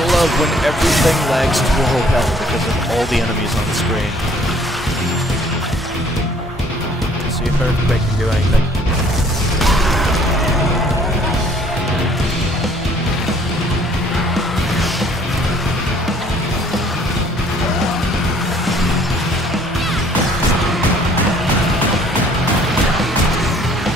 gotta love when everything lags to full health because of all the enemies on the screen. Let's see if Earthquake can do anything.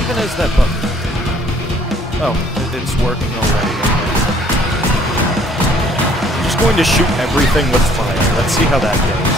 Even as that button. Oh, it- it's working already. I'm just going to shoot everything with fire. Let's see how that goes.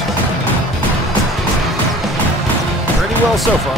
Pretty well so far.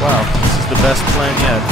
Wow, this is the best plan yet.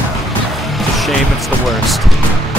It's a shame it's the worst.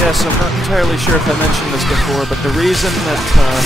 Yes, I'm not entirely sure if I mentioned this before, but the reason that uh,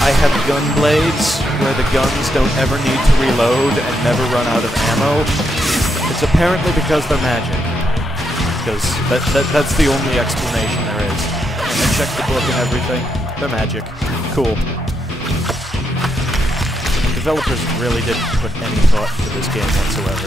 I have gun blades where the guns don't ever need to reload and never run out of ammo, it's apparently because they're magic. Because that, that, that's the only explanation there is. I checked the book and everything. They're magic. Cool. The developers really didn't put any thought into this game whatsoever.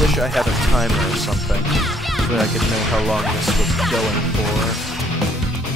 Wish I had a timer or something, so that I could know how long this was going for,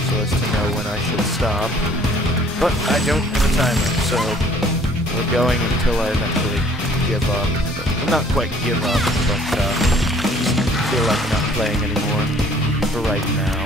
so as to know when I should stop. But I don't have a timer, so we're going until I eventually give up. Well, not quite give up, but uh, feel like I'm not playing anymore for right now.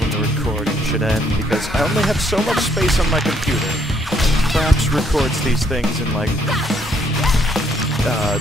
When the recording should end, because I only have so much space on my computer. Perhaps records these things in like uh,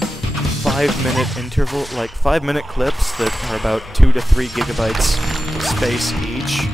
five minute interval, like five minute clips that are about two to three gigabytes of space each,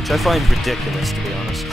which I find ridiculous to be honest.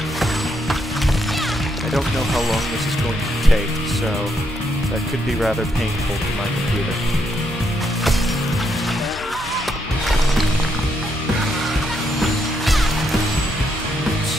I don't know how long this is going to take, so that could be rather painful to my computer.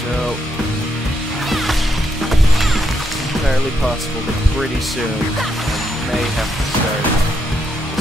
So, entirely possible that pretty soon I may have to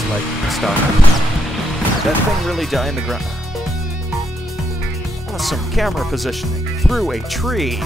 like. Did that thing really die in the ground? Awesome camera positioning through a tree.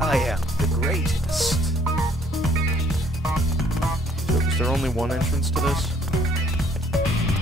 I am the greatest. Is there only one entrance to this?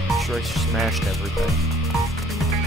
I'm sure I smashed everything.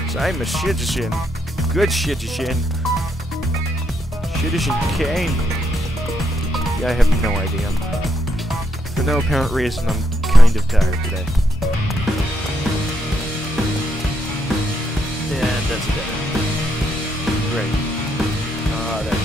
So I'm a shittishin. Good shittishin. Shittishin Kane. Yeah, I have no idea. For no apparent reason, I'm kind of tired today. And that's it. Great. Ah, there.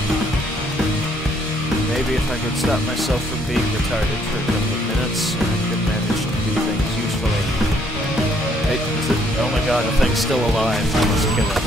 Maybe if I could stop myself from being retarded for a couple of minutes, I could manage to do things usefully. Hey, is it? Oh my god, the thing's still alive. I must kill it.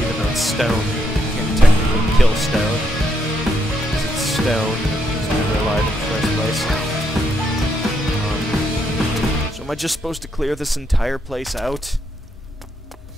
Even though it's stone, you can't technically kill stone. Because it's stone, it's never alive am I just supposed to clear this entire place out?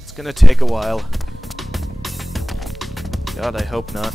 It's gonna take a while. God, I hope not.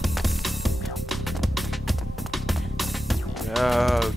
Oh,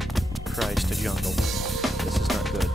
Christ, a jungle. This is not good.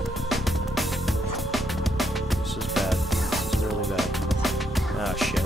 This is bad. This is really bad. Ah, shit.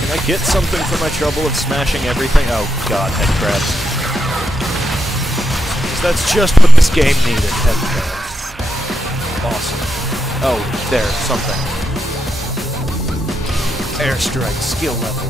Can I get something for my trouble of smashing everything? Oh, God, head crabs. 'Cause that's just what this game needed. Awesome. Oh, there, something. Airstrike, skill level.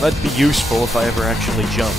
That'd be useful if I ever actually jumped.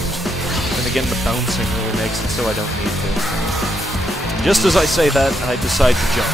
And again, the bouncing really makes it so I don't need to. Just as I say that, I decide to jump.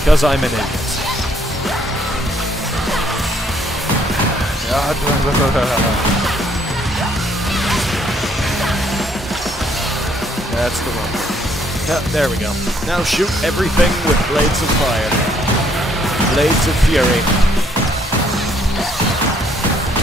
Because I'm an idiot. That's the one. Yeah, there we go. Now shoot everything with blades of fire. Blades of fury.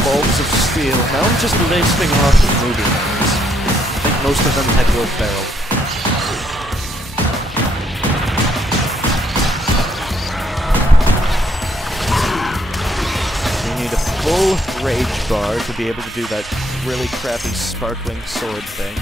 Balls of steel. Now I'm just listing off the movie names. I think most of them had Will Ferrell. Full rage bar to be able to do that really crappy sparkling sword thing.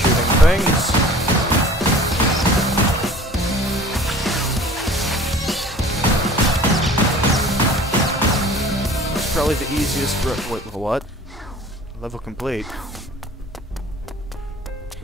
Shooting things. Probably the easiest wait, what? Level complete.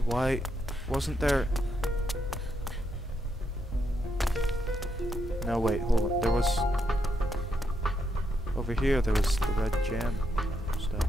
Why wasn't there... No, wait, hold on. There was... Over here, there was the red jam stuff.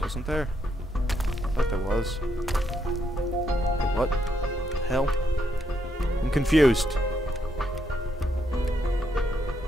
Wasn't there? I thought there was. Wait, what? Hell? I'm confused.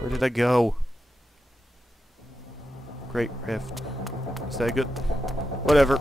Where did I go? Great Rift. Is that good? Whatever.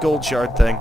Gold shard thing.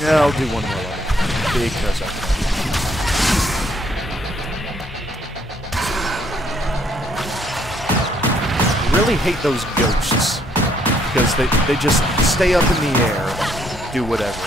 Yeah, I'll do one more level. Because I really hate those ghosts. Because they, they just stay up in the air, do whatever.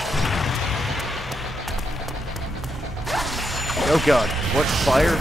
Oh god, what fire?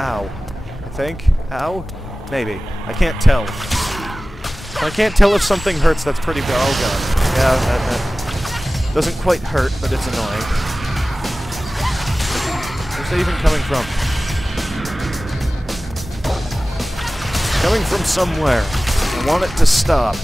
Ow. I think? Ow? Maybe. I can't tell. I can't tell if something hurts, that's pretty bad. Oh god. Yeah, that, that doesn't quite hurt, but it's annoying. Where's that even coming from? Coming from somewhere. I want it to stop.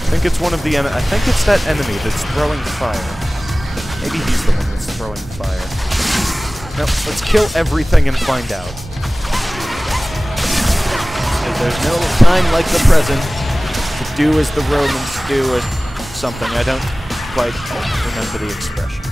I think it's one of the I think it's that enemy that's throwing fire. Maybe he's the one that's throwing fire. No, let's kill everything and find out. Because there's no time like the present to do as the Romans do or something. I don't quite remember the expression.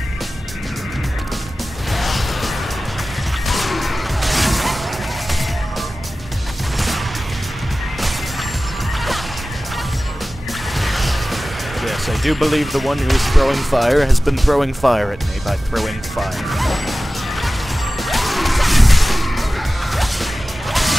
Yes, I do believe the one who is throwing fire has been throwing fire at me by throwing fire.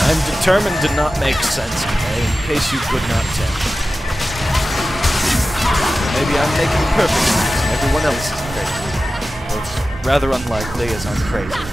I'm determined to not make sense today, in case you could not tell. Maybe I'm making perfect sense and everyone else is crazy. Well, it's rather unlikely as I'm crazy.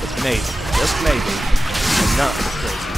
But maybe, just maybe, I'm not crazy.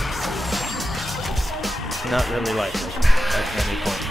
Not really likely at any point.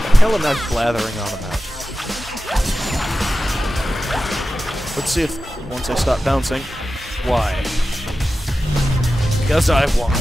The hell am I blathering on about? Let's see if once I stop bouncing. Why? Because I want.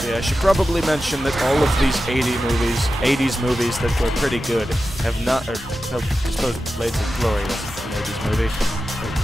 So yeah, I should probably mention that all of these 80 movies, 80s movies that were pretty good, have not, or, I suppose Blades of Glory wasn't an 80s movie.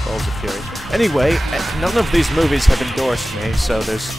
Balls of Fury. Anyway, eh, none of these movies have endorsed me, so there's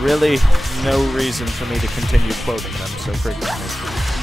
really no reason for me to continue quoting them so frequently.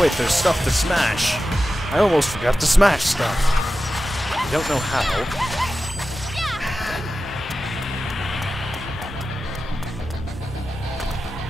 Wait, there's stuff to smash. I almost forgot to smash stuff. I don't know how.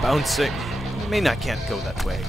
Bouncing. I mean, I can't go that way.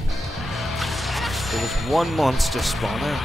There was one monster spawner.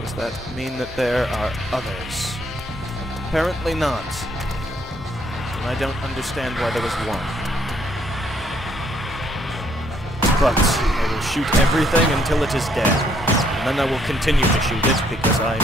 Does that mean that there are others? Apparently not. And I don't understand why there was one. But I will shoot everything until it is dead. And then I will continue to shoot it because I'm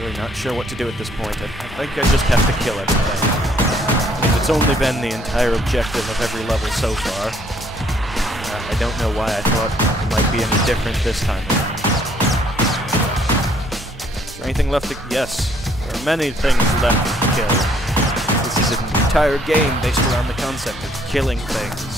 really not sure what to do at this point. I, I think I just have to kill everything. I mean, it's only been the entire objective of every level so far. Uh, I don't know why I thought it might be any different this time around. Is there anything left to... Yes, there are many things left to kill. This is an entire game based around the concept of killing things.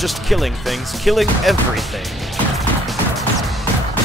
Just killing things, killing everything.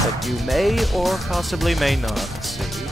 That you may or possibly may not see.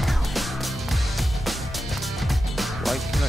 Why can I...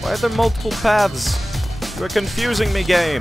Why are there multiple paths? You are confusing me, game.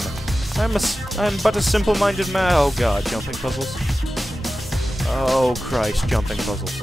I'm a I'm but a simple-minded man. Oh god, jumping puzzles. Oh Christ, jumping puzzles.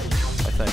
I think.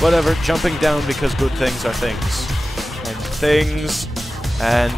Whatever, jumping down because good things are things. And things and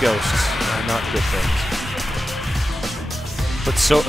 ghosts not good things. But so,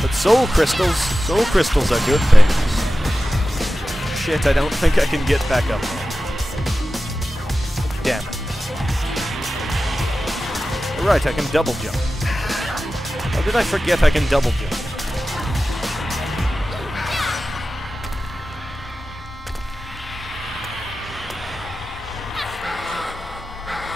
but soul crystals, soul crystals are good things. Shit, I don't think I can get back up. Damn it. Right, I can double jump. How did I forget I can double jump?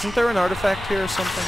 Wasn't there an artifact here or something?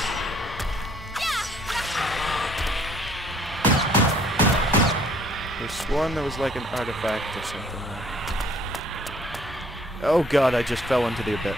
I sworn there was like an artifact or something. Oh god, I just fell into the abyss.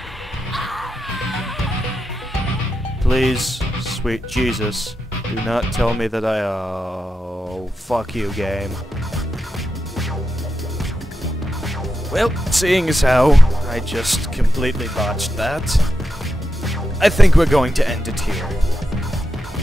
Please, sweet Jesus, do not tell me that I... Oh, fuck you, game. Well, seeing as how I just completely botched that, I think we're going to end it here.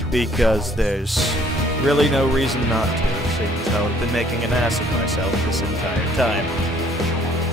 Because there's really no reason not to, seeing as how I've been making an ass of myself this entire time.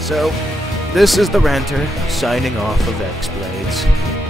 So, this is the Ranter, signing off of X-Blades.